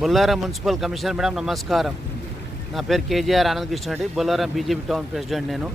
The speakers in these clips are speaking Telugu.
బొల్లారం మున్సిపల్ కమిషనర్ మేడం నమస్కారం. నా పేరు KGR Anandakrishna Reddy Bollaram BJP town president నేను.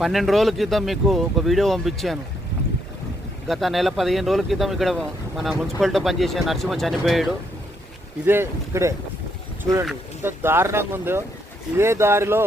పన్నెండు రోజుల క్రితం మీకు ఒక వీడియో పంపించాను. గత నెల పదిహేను రోజుల క్రితం ఇక్కడ మన మున్సిపాలిటీ పనిచేసే నరసింహ చనిపోయాడు. ఇదే ఇక్కడే చూడండి ఎంత దారుణంగా ఉందో. ఇదే దారిలో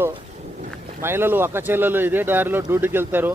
మహిళలు అక్కచెల్లెలు ఇదే దారిలో డ్యూటీకి వెళ్తారు.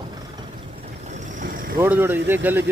రోడ్డు చూడు ఇదే గల్లీ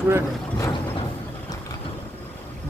చూడండి.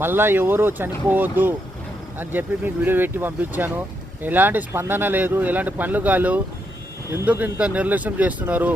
మళ్ళా ఎవరు చనిపోవద్దు అని చెప్పి మీకు వీడియో పెట్టి పంపించాను. ఎలాంటి స్పందన లేదు ఎలాంటి పనులు కాలు ఎందుకు ఇంత నిర్లక్ష్యం చేస్తున్నారు?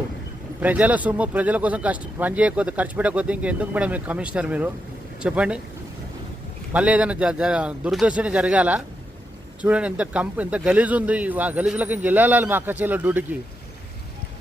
ప్రజల సొమ్ము ప్రజల కోసం కష్ట పని చేయకొద్ది ఖర్చు పెట్టకొద్ది ఇంకెందుకు మేడం మీకు కమిషనర్ మీరు? చెప్పండి. మళ్ళీ ఏదైనా జ దురదృష్టం జరగాల? చూడండి ఎంత కంపు ఎంత గలీజు ఉంది. ఆ గలీజులకి వెళ్ళాలి మా అక్క చెల్లెల డ్యూటీకి.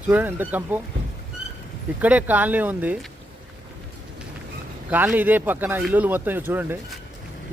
చూడండి ఎంత కంపు. ఇక్కడే కాలనీ ఉంది. కాలనీ ఇదే పక్కన ఇల్లులు మొత్తం చూడండి.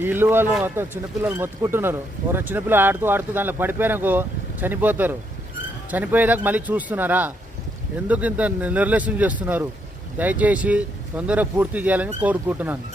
ఈ ఇల్లు వాళ్ళు మొత్తం చిన్నపిల్లలు మొత్తుకుంటున్నారు. ఎవరైనా చిన్నపిల్లలు ఆడుతూ ఆడుతూ దాంట్లో పడిపోయారనుకో చనిపోతారు. చనిపోయేదాకా మళ్ళీ చూస్తున్నారా? ఎందుకు ఇంత నిర్లక్ష్యం చేస్తున్నారు? దయచేసి తొందరగా పూర్తి చేయాలని కోరుకుంటున్నాను.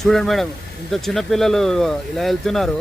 చూడండి మేడం ఇంత చిన్నపిల్లలు ఇలా వెళ్తున్నారు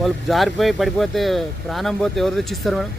వాళ్ళు జారిపోయి పడిపోతే ప్రాణం పోతే ఎవరు తెచ్చిస్తారు మేడం?